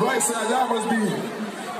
right side, y'all must be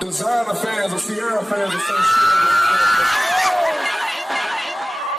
designer fans or Sierra fans or some shit.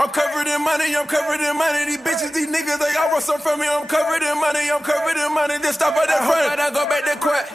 I'm covered in money, I'm covered in money. These bitches, these niggas, they all want some from me. I'm covered in money, I'm covered in money. Just stop at the front. I go back to court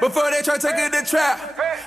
before they try to take it to trial.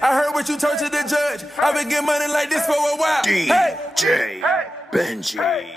I heard what you told to the judge. I've been getting money like this for a while. DJ Benji. Hey,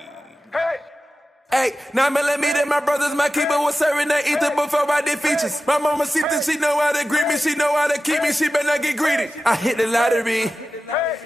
now me let me that my brothers, my keeper was serving that ether before I did features. My mama see that she know how to greet me, she know how to keep me, she better not get greedy. I hit the lottery.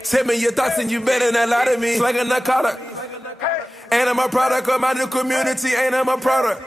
Tell me your thoughts and you better not lie to me. Like a narcotic. And I'm a product of my new community, and I'm a product.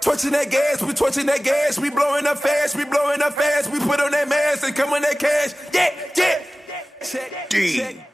Torching that gas, we torching that gas, we blowing up fast, we blowing up fast, we put on that mask and come on that cash. Yeah, yeah. Check, DJ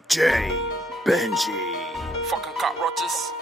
Benji. Fucking cockroaches.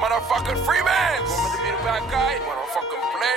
Motherfucking Freeman. Want me to be the bad guy? Motherfucking play.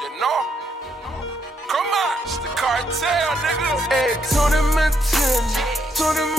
You know? Come on, it's the cartel, nigga. Hey, Tony Montana, Tony Montana,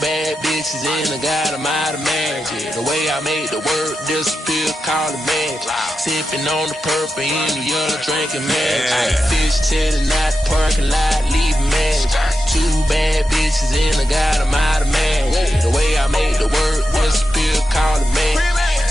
bad bitches and I got them out of magic. The way I made the word disappear, call it magic. Sipping on the purple in the yellow, drinking magic. Fish tail the night, parking lot, leave magic. Two bad bitches and I got them out of magic. The way I made the word disappear, call it magic.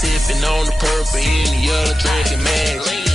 Sipping on the purple in the yellow, drinking magic.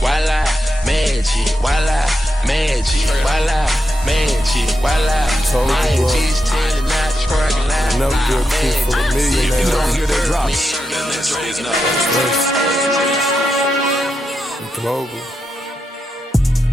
Voila, magic, voila, magic, voila, magic, voila. Told you, bro. Magic's telling not the parking lot. A key for a millionaire. You don't hear the drops. Global.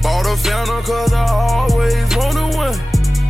Bought a fountain cause I always wanted one.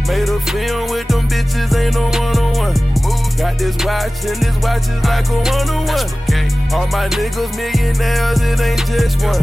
Made a film with them bitches, ain't no one on one. Got this watch and this watch is like a one on one. All my niggas millionaires, it ain't just one.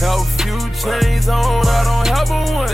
Have a few chains on, I don't have a one.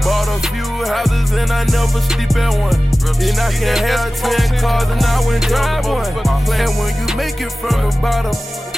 Bought a few houses and I never sleep at one. And I can have ten cars and I went drive one. And when you make it from the bottom,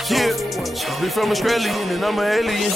yeah. Be from Australia and I'm an alien.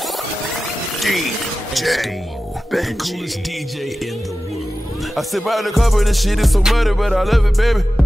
DJ Benji. The Coolest DJ in the world. I sit by the cover, and this shit is so muddy, but I love it, baby.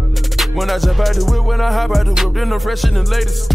When I jump out the whip, when I hop out the whip, then I'm fresh and the latest.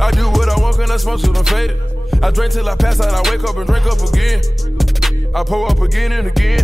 I do what I want, and I smoke till I'm faded. I drink till I pass out, I wake up and drink up again. I pull up again and again.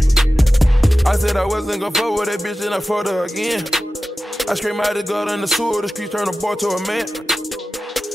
I said I wasn't gonna fuck with that bitch, and I fucked her again. I scream out the gut in the sewer, the streets turn a boy to a man.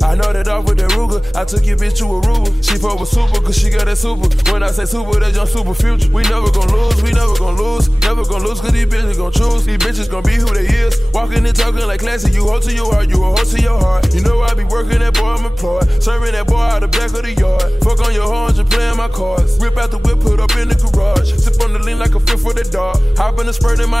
I know that off with that Ruger. I took your bitch to Aruba. She fuck with super, cause she got that super. When I say super, that's your super future. We never gon' lose, we never gon' lose. Never gon' lose, cause these bitches gon' choose. These bitches gon' be who they is. Walking and talking like classy. You hold to your heart, you a hold to your heart. You know I be working that boy, I'm employed. Serving that boy out the back of the yard. Fuck on your horns and playing my cards. Rip out the whip, put up in the garage. Sip on the lean like a fifth for the dog. Hop in the spurt, and my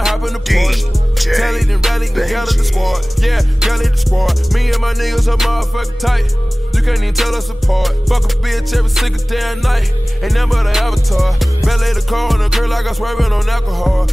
hop in the Porsche. DJ Tally then rally, and gather the squad. Yeah, gather the squad. Me and my niggas are motherfucking tight. You can't even tell us apart. Fuck a bitch every single damn night. Ain't nothing but an avatar. Valet the car on the curb like I'm swerving on alcohol.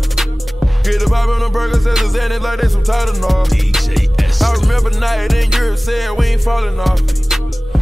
Get the vibe on the burgers as a Xanax like they some Tylenol. DJ S. I remember night in Europe said we ain't falling off.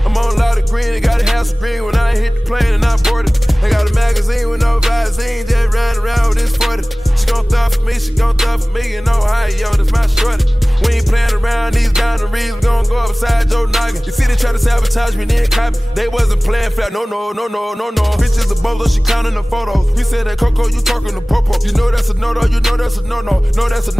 I'm on a lot of green, they gotta have some green when I hit the plane and I boarded. They got a magazine with no Visine, just riding around with this 40. Gon' thug for me, she gon' thug for me, and Ohio, that's my shorty. We ain't playing around these boundaries, we gon' go upside your noggin. You see they try to sabotage me, then copy. They wasn't playing flat, no, no, no, no, no, no. Bitches a bozo, she counting the photos. We said that Coco, you talking to Popo. You know that's a no, no, you know that's a no, no. No, that's a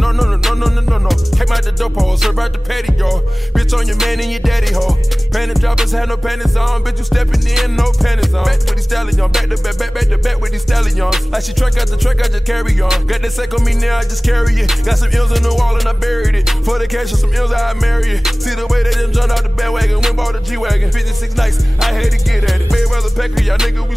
no, no, no, no, no, no, no, no. Came out the dope hole, serve out the patio. Bitch on your man and your daddy hoe. Panty droppers had no panties on, bitch you stepping in, no panties on. Back with these stallions, back to back, back, back to back with these stallions. Like she track out the track, I just carry on. Got that sack on me now, I just carry it. Got some ills in the wall and I buried it. For the cash and some ills, I marry it. See the way they done jumped out the bandwagon, went bought a G-Wagon. 56 nights, I had to get at it. Mayweather Pecker, y'all nigga, we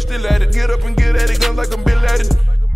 still at it. Get up and get at it, guns like I'm Bill at it.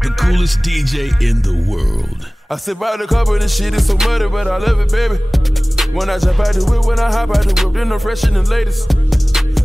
The coolest DJ in the world. I sit by the cover, this shit is so muddy, but I love it, baby. When I jump out the whip, when I hop out the whip, then I'm fresh and the latest.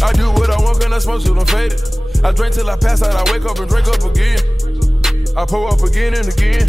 I do what I want, and I smoke till I'm faded. I drink till I pass out, I wake up and drink up again. I pull up again and again.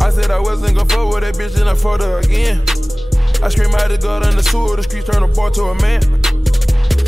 I said I wasn't gonna fuck with that bitch, and I fucked her again. I scream out the gut in the sewer, the streets turn a boy to a man.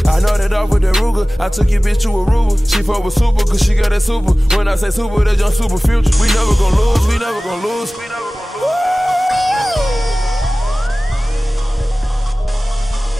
I that off with that Ruger. I took your bitch to Aruba. She fuck with super, cause she got that super. When I say super, that's your super future. We never gon' lose, we never gon' lose. We never gon' lose.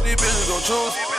These bitches gon' choose.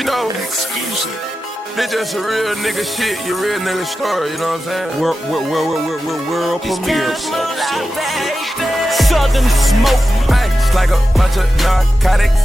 You know, Exclusive. this just a real nigga shit, your real nigga story, you know what I'm saying? World, world, world, world, world, world premiere. Southern smoke. Hey, it's like a bunch of narcotics.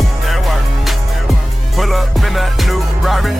Pull up in a new Rari.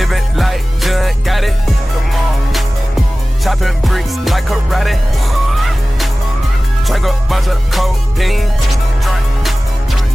Living like John got it. Chopping bricks like karate. Drink a bunch of codeine.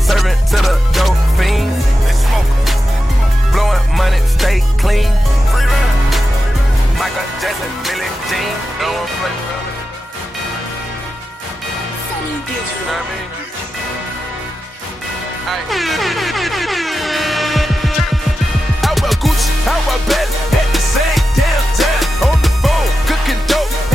Serving to the dope fiends.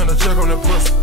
Spend a check on that pussy.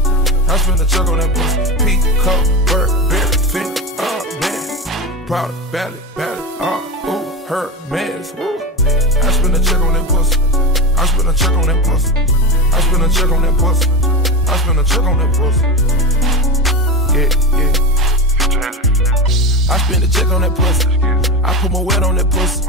I spend a check on that pussy. Pico, Burberry, fit, oh man. Proud of Bally, Bally, oh, ooh, her mess. Woo. I spend a check on that pussy. I spend a check on that pussy. I spend a check on that pussy. I spend a check on that pussy. Yeah, yeah. I spend a check on that pussy. I put my wet on that pussy.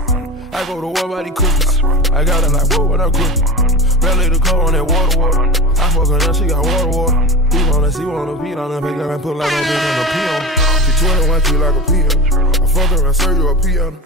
I go to war by these cookies. I got it like, whoa, what I cook? Belly the car on that water, water. I fuck her, now she got water, water. He wanna see, wanna beat on her, pick her and put like a bitch on the piano. She 21, she like a piano. I fuck her and serve you a piano.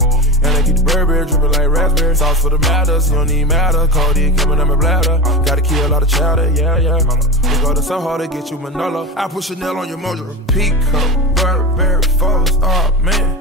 And I keep the Burberry dripping like raspberry. Sauce for the matters, you don't need matter. Codeine coming in my bladder. Gotta kill a lot of chowder, yeah, yeah. We go to so hard to get you Manolo. I put Chanel on your mojo. Pico, Burberry, falls, oh man.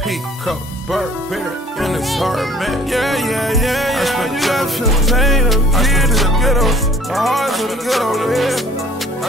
Pico, Burberry, and it's hard, man. Yeah, yeah, yeah, yeah. You got champagne up here to the ghettos. My heart's in the ghetto, yeah.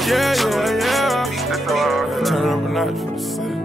Yeah, yeah, yeah. Turn up a notch for the city.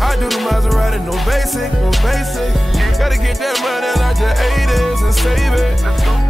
I do the Maserati, no basic, no basic. Gotta get that money like the 80s and save it.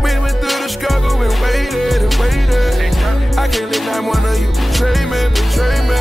We went through the struggle and waited and waited. I can't let not one of you betray me, betray me.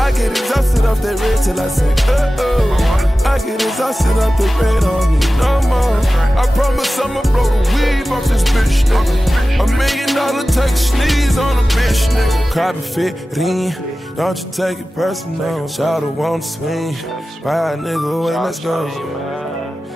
I get exhausted off that red till I say, uh oh. I get exhausted off the red on me, no more. I promise I'ma blow the weave off this bitch, nigga. A million dollar take sneeze on a bitch, nigga. Copy fit, ring. Don't you take it personal. Shout out, won't swing. Ride, nigga, wait, let's go.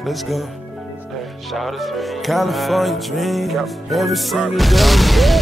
Let's go. California dreams, every single day.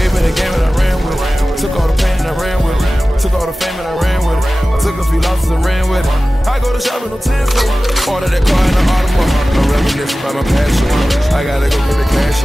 Gave me the game and I ran with it. Took all the pain and I ran with it. Took all the fame and I ran with it. I took a few losses and ran with it. I go to shop with no Tinsel. Order that car in the automobile. I'm reminiscing by my passion. I gotta go get the cash.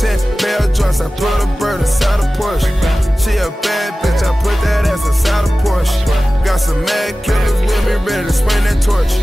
Ten bell joints, I put a bird inside a Porsche. She a bad bitch, I put that ass inside a Porsche. Got some mad killers with me, ready to swing that torch.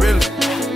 Really,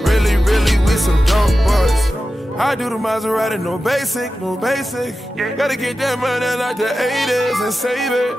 really, really, we some dope. I do the Maserati, no basic, no basic. Yeah. Gotta get that money like the 80s and save it.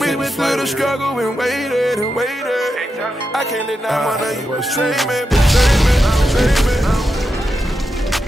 We went through the struggle and waited and waited. I can't let that money ah, betray me, betray me, betray me.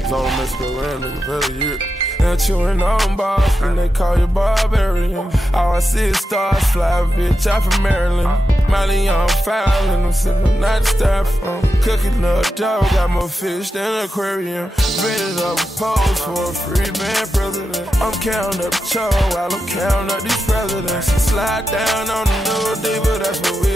Zone Mr. Ram, nigga, better you. And chewing on bars, and they call you barbarian. All I see is stars fly, bitch, I'm from Maryland. Molly on file, and I'm sipping not styrofoam. Cooking up dough, got more fish than an aquarium. Ready up a pose for a free man president. I'm counting up the cho while I'm counting up these presidents. Slide down on the new diva, that's what we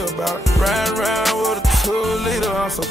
about. Ride around with a two liter, I'm so.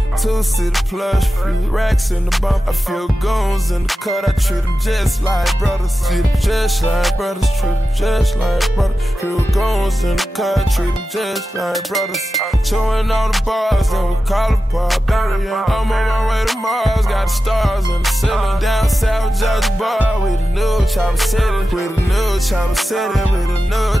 Two seater plush, free racks in the bump. I feel goons in the cut, I treat them just like brothers. Treat them just like brothers, treat them just like brothers. Feel goons in the cut, treat them just like brothers. Chewing on the bars, then we call it barbarian. I'm on my way to Mars, got the stars in the ceiling. Down south, Georgia bar, with the new chopper city. With the new chopper city, with the new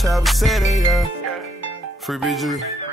chopper city, yeah. Free BG.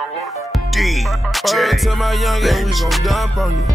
Word to my youngin', we gon' dump on you.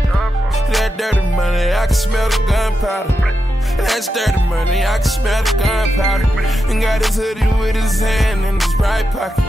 That dirty money, I can smell the gunpowder. That's dirty money, I can smell the gunpowder. And got his hoodie with his hand in his right pocket.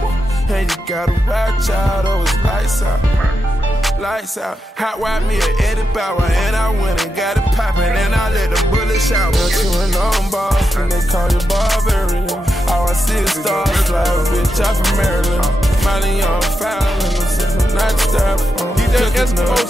And you gotta watch out, oh, it's lights out. Lights out. Hot wipe me a Eddie Bauer, and I went and got it poppin', and I let the bullet shout. But you and on boss, and they call you barbarian. All I see is stars like a bitch, I'm from Maryland. Molly on fire, and oh I'm sipping not styrofoam. DJ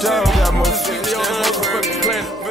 Joe got more shit than a motherfucking planet.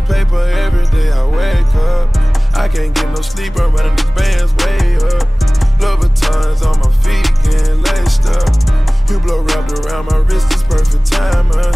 Count paper every day I wake up. I can't get no sleep, I'm running these bands way up. Louboutins on my feet, getting laced up. Hublot wrapped around my wrist, it's perfect timing.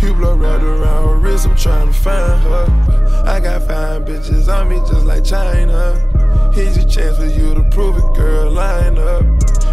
Hublot wrapped around her wrist, I'm trying to find her. I got fine bitches on me just like China. Here's your chance for you to prove it, girl, line up.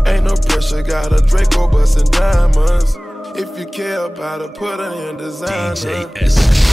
Ain't no pressure, got a Draco busting diamonds. If you care about her, put her in designer. DJ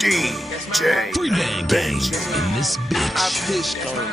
DJ Free bang bang in this I bitch. pissed on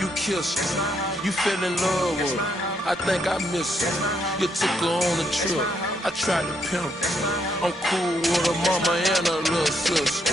you. You kissed her. You fell in love with her. I think I miss her. You took her on a trip. I tried to pimp her. I'm cool with her mama and her little sister.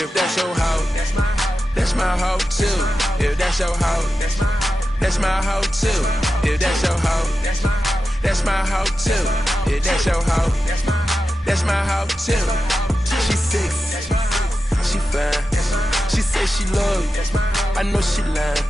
If that's your house, that's my house too. If that's your house, that's my house too. If that's your house, that's my house too. If that's your house, that's my house too. She love you. I know she lying.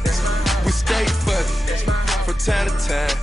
We stay fucking from time to time.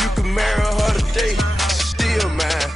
You can marry her today, she still mine.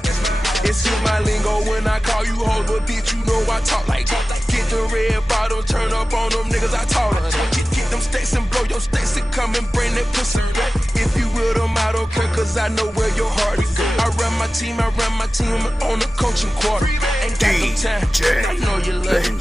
Excuse my lingo when I call you hoes, but bitch, you know I talk like that. Get the red bottom, turn up on them niggas I taught her. Get, get them stacks and blow your stacks and come and bring that pussy back. If you will them, I don't care, cause I know where your heart is. I run my team, I run my team on the coaching quarter. Ain't got no time, I know you love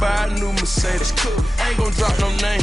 buy a new Mercedes. Ain't gon' drop no name.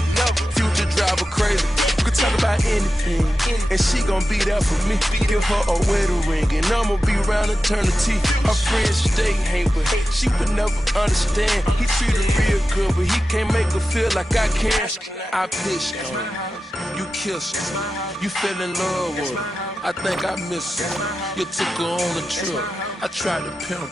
Future driver crazy. We can talk about anything, and she gon' be there for me. Give her a wedding ring, and I'ma be around eternity. Her friends stay hate, but she would never understand. He treat her real good, but he can't make her feel like I can. I pitched on her. You kissed her. You fell in love with her. I think I miss her. You took her on a trip. I tried to pimp.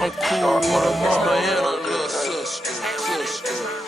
I'm cool with her mama and her little.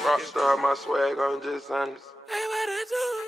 Rockstar, my swag, I'm just honest.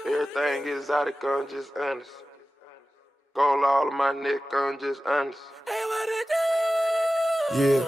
Everything exotic, I'm just honest. Gold all on my neck, I'm just honest. Yeah,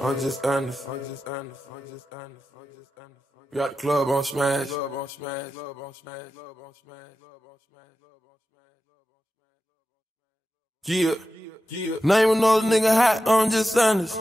I'm just honest. I'm just honest. I'm just honest. I'm just honest. We got the club on smash. Club on smash. Club on smash. Club on smash. Club on smash. Yeah. Name another nigga hot, I'm just honest.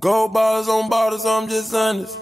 Gold bottles on bottles, I'm just honest.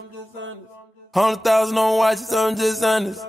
Hundred thousand on watches, I'm just honest.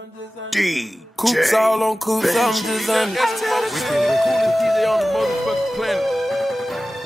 DJ Coops all on coops, I'm just honest. Wicked, coolest DJ on the motherfucking planet.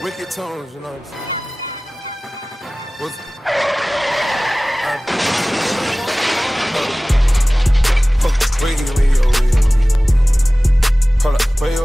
Wicked tones, you know what I'm saying? What's I- Wicked, wicked, wicked, wicked. Hold up, way yo,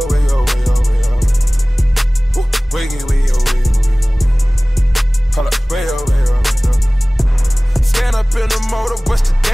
motor, bust the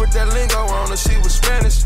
put that lingo on her, she was Spanish.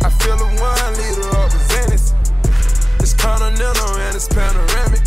I feel a one liter of the Venice. It's continental and it's panoramic.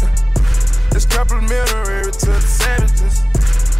It's complimentary to the savages.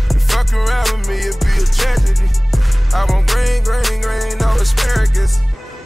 You fuck around with me, it'd be a tragedy. I want green, green, green, no asparagus.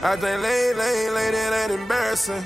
I think lane, lane, lane, it ain't embarrassing.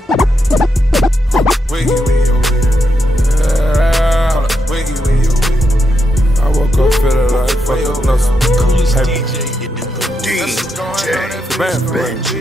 Wiggy, wiggy, wiggy. Wiggy, wiggy, wiggy. I woke up feeling like fucking nothing. Coolest Hey. DJ in the DJ Benji.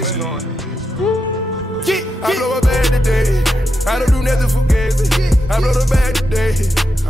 I blow a bag today. I don't do nothing for gazy. I blow the bag today.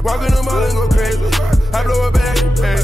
Walk in the mall and go crazy. I blow a bag today.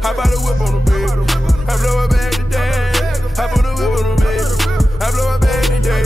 Hop out the whip on the baby. I blow a bag today. Hop on the whip on the baby. I blow a bag today.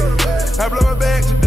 I blow a bag today.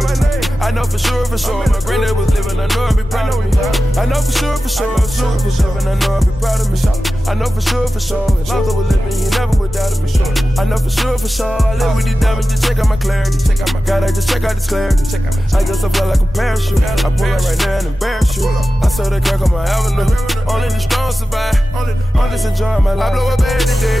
Sure, for sure. For sure, for sure. And I know I'd be proud of me. I know for sure, for sure. As long as I was living, he never would doubt me. Sure. I know for sure, for sure. I live with these diamonds. Just check out my clarity. Check out my God, I just check out this clarity. Check out I just fly like a parachute. I pull up right now and embarrass you. I saw that crack on my avenue. Only the strong survive. Only the, I'm just enjoying my life. I blow a bag today.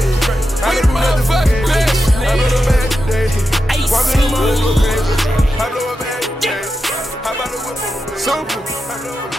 I do nothing for cash. I blow a bag today. Walk in the mall and. I blow a bag today. How about the whip on the Super.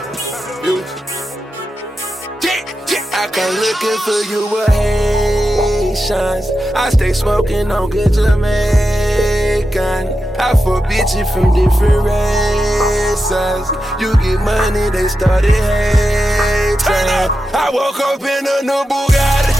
Looking for you with Haitians. I stay smoking on good Jamaican. I for bitches from different races. You get money, they started hating. I woke up in a new Bugatti.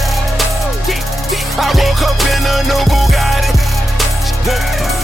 I woke up in a new Bugatti.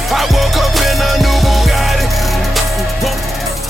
I woke up in a new Bugatti.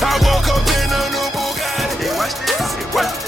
I woke up in a new Bugatti. I woke up in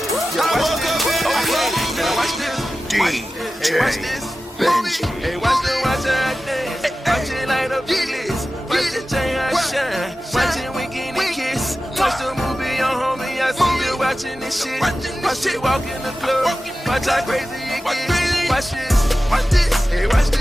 new Bugatti. DJ Benji. Hey, watch the watch I dance. Watch it light up the list. Watch the chain I shine. Watch it winking and kiss. Watch the movie on homie. I see you watching this shit. Watch it walk in the club. Watch how crazy it gets. Watch this. Watch this. Hey, watch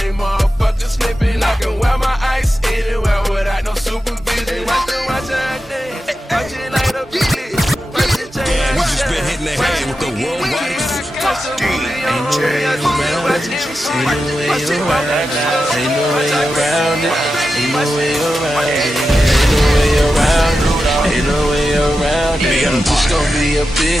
Ain't no way around it. Ain't no way around it. Ain't no way around it. Ain't no way around it. The It's gonna be be a bitch,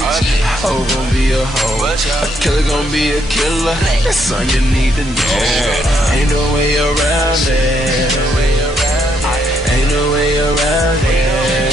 hoe gon' be a hoe. A killer gon' be a killer. That's all you need to know. Ain't no way around it Ain't no way around it. Ain't no way around it.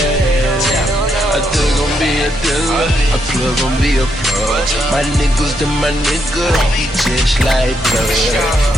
A thug gon' be a thug, a plug gon' be a plug. My niggas to my nigga, he just like blood.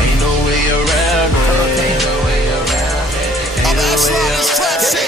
Ain't no way around it. Ain't no way around it. Ain't no way around it.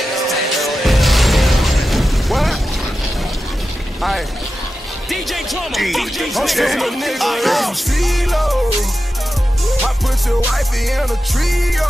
What? Aye. DJ Drama. DJ. I'm a nigga from CeeLo. I put your wifey in a trio.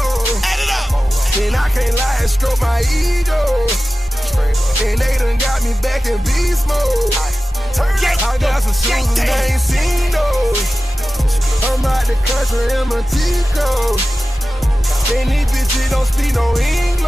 And I can't lie and stroke my ego. And they done got me back in beast mode. I got some shoes they ain't seen those. I'm out the country in Montego. And these bitches don't speak no English.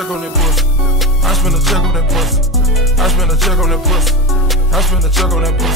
Check on that pussy. I spend a check on that pussy. I spend a check on that pussy. I spend a check on that pussy.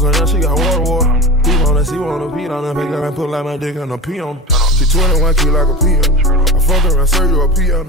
Fuck her, she got water, water. He wanna see, wanna pee on her. Pick up and put like my dick on a pee on. She 21 key like a her. I fuck her and serve you a her.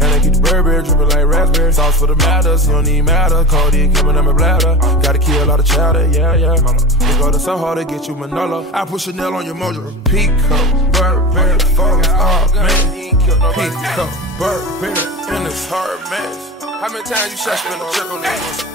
And I keep the Burberry dripping like raspberry. Sauce for the matters, you don't need matter. Codeine coming out my bladder. Gotta kill a lot of chowder, yeah, yeah. They go to so hard to get you Manolo. I put Chanel on your mojo. Pico, Burberry, phones, oh man. Pico, Burberry, and it's hard mess. How many times you shot spin a check on pussy?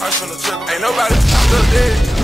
I spin a check on Ain't nobody look dead.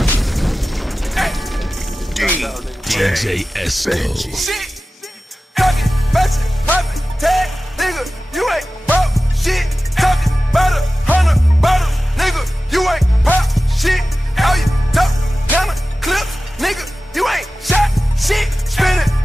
DJ Esco. Shit, talking, batching, popping, tag, nigga, you ain't pop shit. Talking nigga, you ain't pop shit. All you talk, clips, nigga, you ain't shot shit.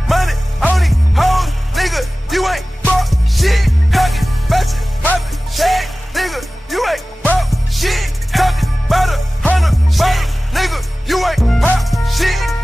Money hoes, nigga, you ain't pop shit. Talking, batching, popping, tag, nigga, you ain't pop shit. Talking nigga, you ain't pop shit.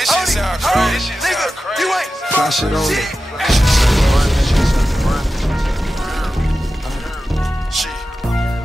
This shit sound crazy. Nigga, you ain't shit on.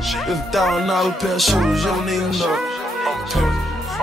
It's a thousand dollar pair of shoes, you don't even know. it.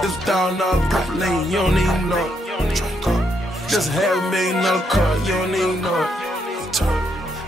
It's a thousand dollar Praline, you don't even know. it. Just half million dollar car, you don't even know.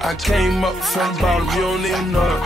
I came up from bottom, you don't even know.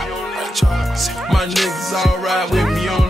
My niggas all ride with me, you don't it.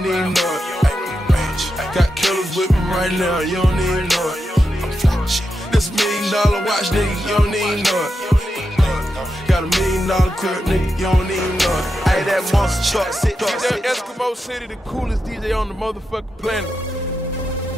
Got with me right now, you don't even know. it. This million dollar watch, nigga, you don't even know. it. Got a million dollar crib, nigga, you don't even know it. Hey, that monster truck, sit truck, That Eskimo City, the coolest DJ on the motherfucking planet.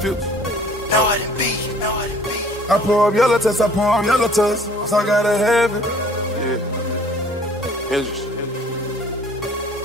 Future. I pour up yellow test, I pour up yellow test, so I gotta have it. Yeah. Hendrix.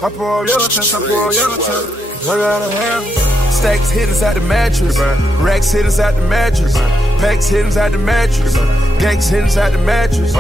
I pour up yellow test, I pour up yellow test, I gotta have it. Stacks hit inside the mattress. Racks hit inside the mattress. Packs hit inside the mattress. Gangs hit inside the mattress.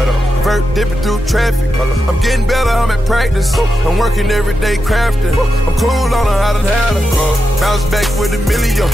Vert dipping through traffic. I'm getting better, I'm at practice. I'm working every day crafting. I'm cool on her, I done had her. Bounce back with a million.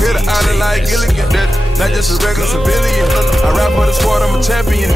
Hit the island like Gilligan. Not just a regular civilian. I rap for the squad, I'm a champion.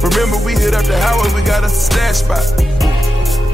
Remember, we hit up the highway, we got a stash spot.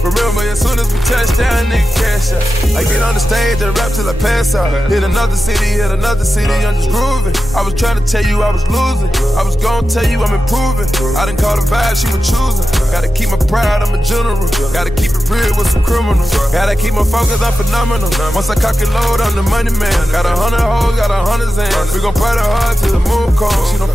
Remember, as soon as we touch down, nigga, cash out. I get on the stage and rap till I pass out. Hit another city, hit another city, I'm just grooving. I was trying to tell you I was losing. I was gonna tell you I'm improving. I didn't call the vibe, she was choosing. Gotta keep my pride, I'm a general. Gotta keep it real with some criminals. Gotta keep my focus, I'm phenomenal. Once I cock it load, I'm the money man. Got a hundred hoes, got a hundred zans. We gon' party hard till the moon comes. She don't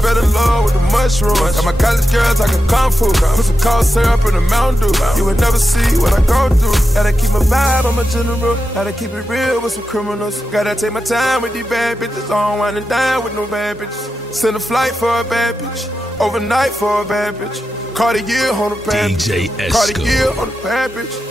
fell in love with the mushrooms. Got my college girl talking kung fu. Put some cold syrup in the Mountain Dew. You would never see what I go through. Gotta keep my vibe, I'm a general. Gotta keep it real with some criminals. Gotta take my time with these bad bitches. I don't wanna die with no bad bitches. Send a flight for a bad bitch. Overnight for a bad bitch. Cartier on the bad DJ bitch. Cartier on the bad bitch.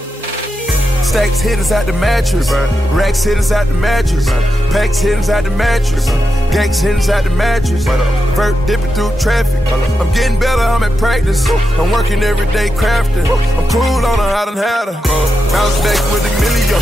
Stacks hit us out the mattress. Racks hit us out the mattress. Packs hit us out the mattress. Gangs hit us out the mattress. Vert dipping through traffic. I'm getting better, I'm at practice. I'm working every day crafting. I'm cool on her, I done had her. Bounce back with a million.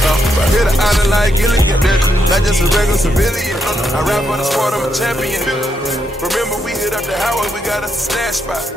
Hit her island like Gilligan. Not just a regular civilian. I rap on the sport, I'm a champion. Remember, we hit up the highway, we got us a snatch spot.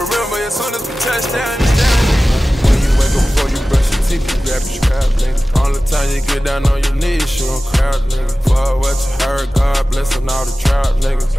Remember, as soon as we touch down, it's down. You you grab your scrap, nigga. All the time you get down on your knees, show a crowd, nigga. Fuck what you heard, God blessing all the trout, niggas.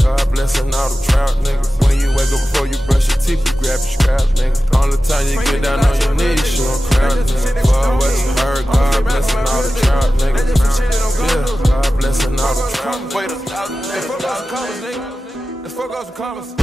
God blessing all the trout, niggas. When you wake up before you brush your teeth, you grab your scrap, nigga. All the time you get down on your knees, show a crowd, nigga. Fuck what you heard, God blessing all the trout, nigga. Yeah, God blessing all the trout. Wait a Let's fuck out some commas, nigga. Fuck out some commas.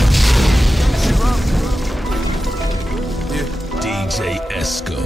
DJ Esco.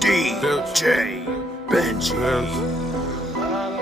DJ Benji.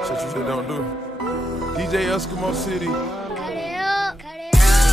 Shit you shit don't do. DJ Eskimo City.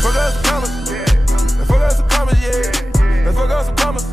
Fuck out some commas. Let's fuck out some commas, yeah. Let's fuck out some commas.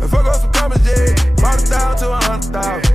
Let's fuck out some commas, yeah. Hundred thousand to a hundred thousand. Hundred thousand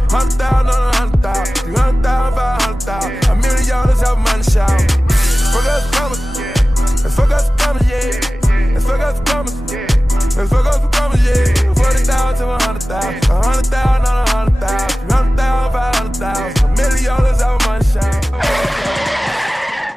thousand a hundred thousand. On a hundred thousand. Three hundred thousand, five hundred thousand. A million dollars out money shout.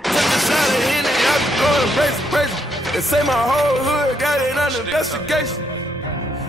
Took a shot at Henny, I be going crazy, crazy. They say my whole hood got it under investigation.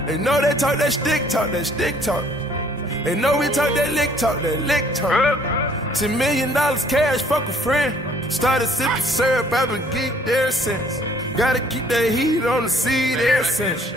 They know they talk that stick talk, that stick talk. They know we talk that lick talk, that lick talk. Ten million dollars cash, fuck a friend. Started sipping syrup, I've been geeked ever since. Gotta keep that heat on the seed ever since.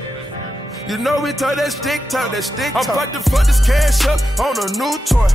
You know we talk that stick talk, that stick talk. I'm about to fuck this cash up on a new toy.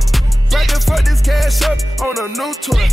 About to fuck this cash up on a new toy.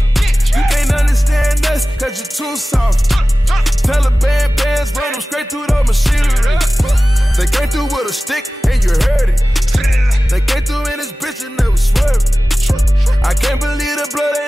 You can't understand us, cause you're too soft. Taliban bands run them straight through the machinery. They came through with a stick and you heard it. They came through in this bitch and they was swerving. I can't believe the blood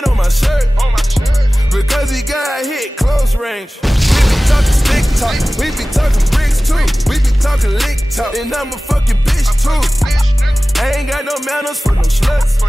He got hit close range. We be talking stick talk, we be talking bricks too. We be talking lick talk, and I'm a fucking bitch too. I ain't got no manners for no sluts.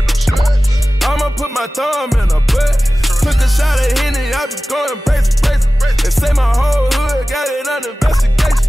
I'ma put my thumb in her butt. Took a shot at Henny, I be going crazy, crazy. They say my whole hood got it under investigation.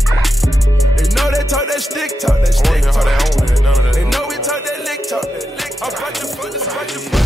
They know they talk that stick talk, that stick talk. They know we talk that lick talk, that lick talk. I'm about to fuck this, about to fuck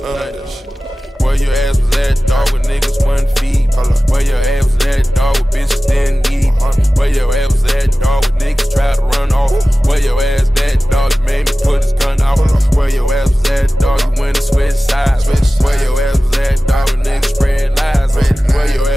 Where your ass was at, dog, with niggas one feet. Where your ass was at, dog, with bitches didn't eat. Where your ass was at, dog, with niggas try to run off. Where your ass at, dog, you made me put his gun out. Where your ass was at, dog, you went to switch sides. Where your ass was at, dog, with niggas spread lies. Where your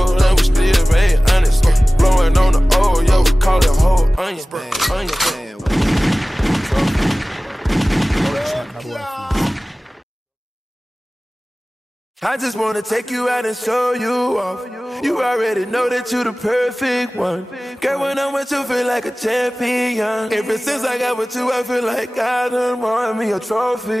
I just wanna take you out and show you off. You already know that you the perfect one. Girl, when I'm with you, feel like a champion. Ever since I got with you, I feel like I done won me a trophy.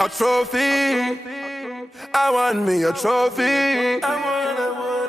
A trophy. I want me a trophy.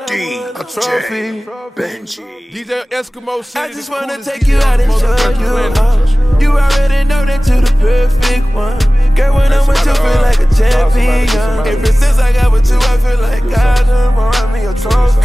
I want, a trophy. Benji. DJ Eskimo City. I just wanna take you out and show you planet. out. You already know that you the perfect one. Girl, when I'm with you, feel like a champion. Ever since I got with you, I feel like I done brought me a trophy.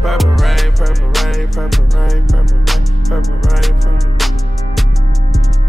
Purple rain, purple rain, purple rain, purple rain, purple rain, purple rain.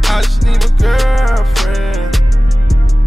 I just need a girlfriend.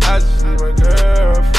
I just need my girlfriend.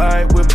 Purple light with.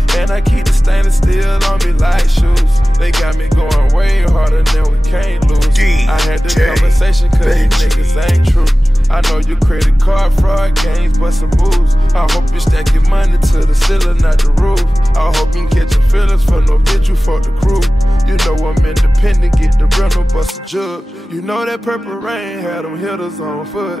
And I keep the stainless steel on me like shoes. They got me going way harder than we can't lose. I had this conversation cause these niggas ain't true. I know you credit card fraud games, but some moves. I hope you stack your money to the ceiling, not the roof. I hope you can catch your feelings for no bitch, you fuck the crew. You know I'm independent, get the rental, bust a jug. You know that purple rain had them hitters on foot.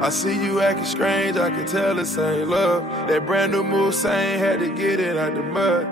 I see you acting strange, I can tell this ain't love. That brand new move saying had to get it out the mud.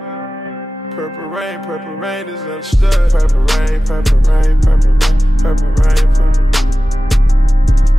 Purple rain, purple rain is understood. Purple rain, purple rain, purple rain, purple rain, purple rain.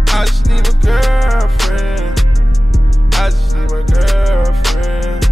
I just need a girlfriend. I just need my girlfriend.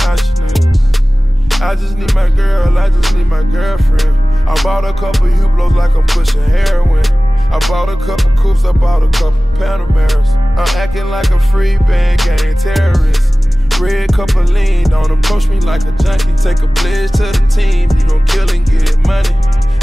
I just. I just need my girl. I just need my girlfriend. I bought a couple Hublots like I'm pushing heroin. I bought a couple coupes. I bought a couple Panameras. I'm acting like a Freeband gang terrorist. Red cup lean, don't approach me like a junkie. Take a pledge to the team, you gon' kill and get money.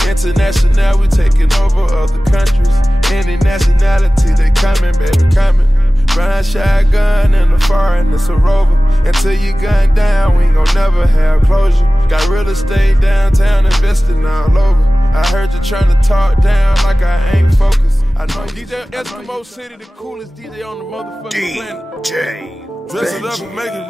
International, we taking over other countries. Any nationality, they coming, baby, coming. Brown shotgun in the foreign, it's a rover. Until you gun down, we ain't gon' never have closure. Got real estate downtown, investing all over. I heard you trying to talk down like I ain't focused. I know you DJ Eskimo City, the coolest DJ on the motherfucking planet. DJ Dress it up and Benji. make it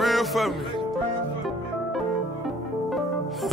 real for me.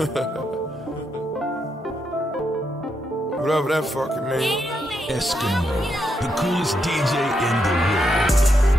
Whatever that fucking mean. Eskimo, the coolest DJ in the world.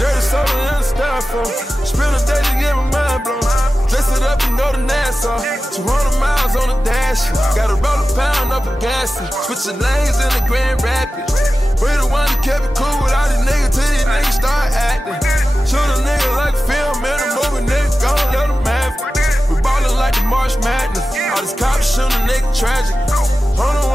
Dirty soda the styrofoam. Spill a day to get my mind blown. Dress it up and go to Nassau. 200 miles on the dash. Gotta roll a pound up a gas. Switching lanes in the Grand Rapids. We the one that kept it cool with all these niggas till these niggas start acting. Shoot a nigga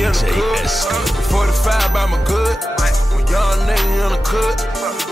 Dirty in the DJ 45 by my good. When young nigga in the cook.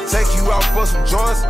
Take you out for some joints.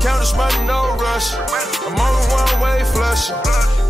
Counter money, no rush. I'm on the one way flushing.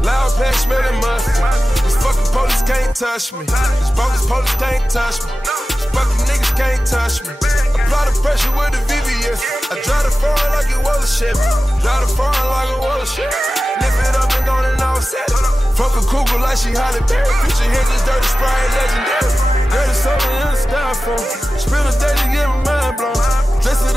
Loud pack smelling mustard. These fucking police can't touch me. These bogus police can't touch me. These fucking niggas can't touch me. Apply the pressure with the VVS. I drive the foreign like it was a ship. Drive the foreign like it was a ship. Lift it up and go and offset it. Fuck a cougar like she Halle Berry. Picture him, this Dirty Sprite. legendary. Dirty soda in the styrofoam. Spill a day to get my mind blown. Dress it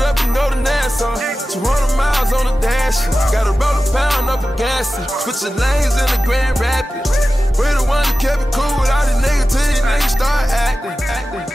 up and go to Nassau. 200 miles on the dash. Got a roll a pound up a gas. Switching lanes in the Grand Rapids. We the one that kept it cool with all these niggas till these niggas start acting. acting.